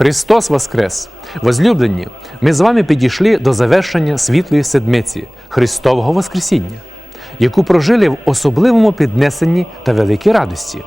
Христос Воскрес! Возлюблені, ми з вами підійшли до завершення світлої седмиці Христового Воскресіння, яку прожили в особливому піднесенні та великій радості.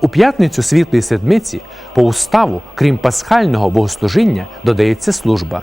У п'ятницю світлої седмиці по уставу, крім пасхального богослужіння, додається служба.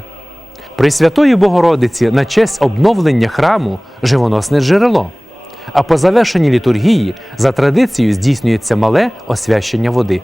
Пресвятої Богородиці на честь обновлення храму живоносне джерело. А по завершенні літургії за традицією здійснюється мале освящення води.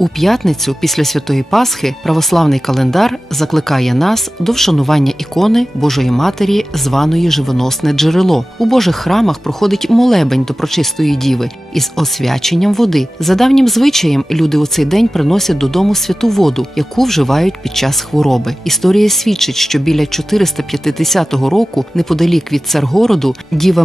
У п'ятницю після Святої Пасхи православний календар закликає нас до вшанування ікони Божої Матері, званої живоносне джерело. У Божих храмах проходить молебень до прочистої діви із освяченням води. За давнім звичаєм люди у цей день приносять додому святу воду, яку вживають під час хвороби. Історія свідчить, що біля 450 року, неподалік від Царгороду, Діва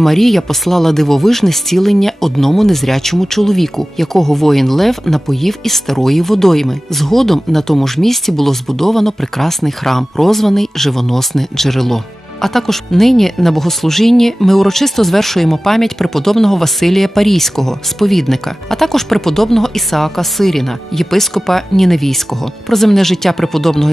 Марія послала дивовижне зцілення одному незрячому чоловіку, якого воїн Лев напоїв із старої водойми. Згодом на тому ж місці було збудовано прекрасний храм, прозваний Живоносне джерело. А також нині на богослужінні ми урочисто звершуємо пам'ять преподобного Василія Парійського, сповідника, а також преподобного Ісаака Сиріна, єпископа Ніневійського. Про земне життя преподобного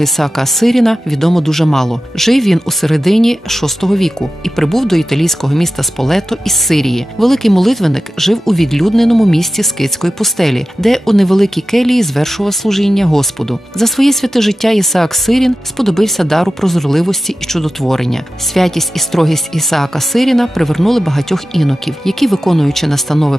Ісаака Сиріна відомо дуже мало. Жив він у середині VI віку і прибув до італійського міста Сполето із Сирії. Великий молитвенник жив у відлюдненому місті Скитської пустелі, де у невеликій келії звершував служіння Господу. За своє святе життя Ісаак Сирін сподобився дару прозорливості і чудотворення. Святість і строгість Ісаака Сиріна привернули багатьох іноків, які, виконуючи настанови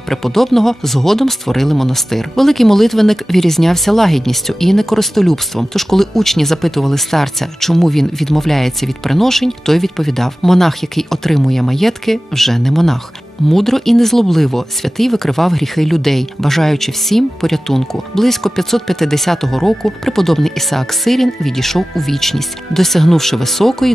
преподобного, згодом створили монастир. Великий молитвенник вирізнявся лагідністю і некористолюбством. Тож, коли учні запитували старця, чому він відмовляється від приношень, той відповідав: монах, який отримує маєтки, вже не монах. Мудро і незлобливо святий викривав гріхи людей, бажаючи всім порятунку. Близько 550 року преподобний Ісаак Сирін відійшов у вічність, досягнувши високої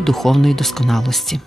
духовної досконалості.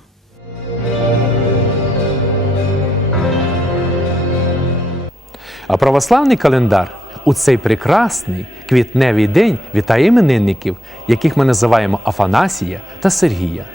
А православний календар у цей прекрасний квітневий день вітає іменинників, яких ми називаємо Афанасія та Сергія.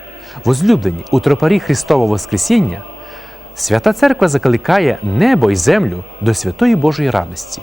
Возлюблені у тропарі Христового Воскресіння Свята Церква закликає небо й землю до святої Божої радості.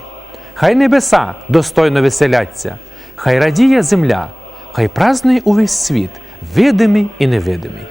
Хай небеса достойно веселяться, хай радіє земля, хай празнує увесь світ, видимий і невидимий.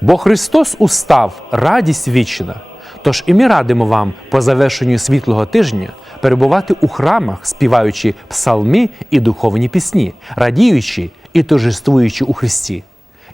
Бо Христос устав радість вічна. Тож і ми радимо вам по завершенню світлого тижня перебувати у храмах, співаючи псалми і духовні пісні, радіючи і торжествуючи у Христі.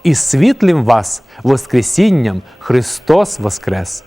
І світлим вас Воскресінням Христос Воскрес!